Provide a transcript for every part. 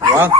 Dạ. vâng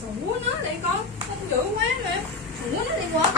sủa nó đi con không dữ quá nè. Sủa nó đi qua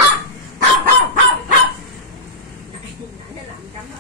nó làm cắm nó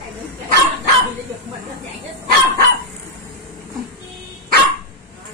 chạy nó giật mình nó chạy hết đó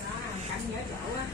đó cắm nhớ chỗ á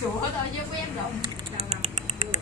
sủa thôi chứ của em rồi đâu nằm giường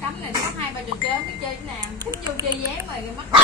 á cắm này có hai ba trò chơi biết chơi cái nào. Thích vô chơi vé mà mắc cái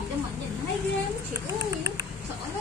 gì cho mình nhìn thấy ghê nó chịu gì sợ nó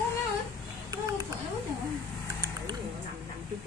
nó sợ nó nè nằm nằm rồi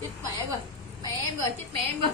chết mẹ rồi, mẹ em rồi, chết mẹ em rồi.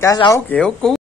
Cá sấu kiểu cú